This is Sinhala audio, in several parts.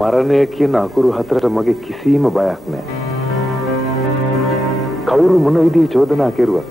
මරණය කියන අකුරු හතරට මගේ කිසිම බයක් නැහැ. කවුරු මොන විදිහේ චෝදනා කෙරුවත්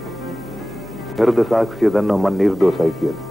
හෘද සාක්ෂිය දන්නවා මම නිර්දෝෂයි කියලා.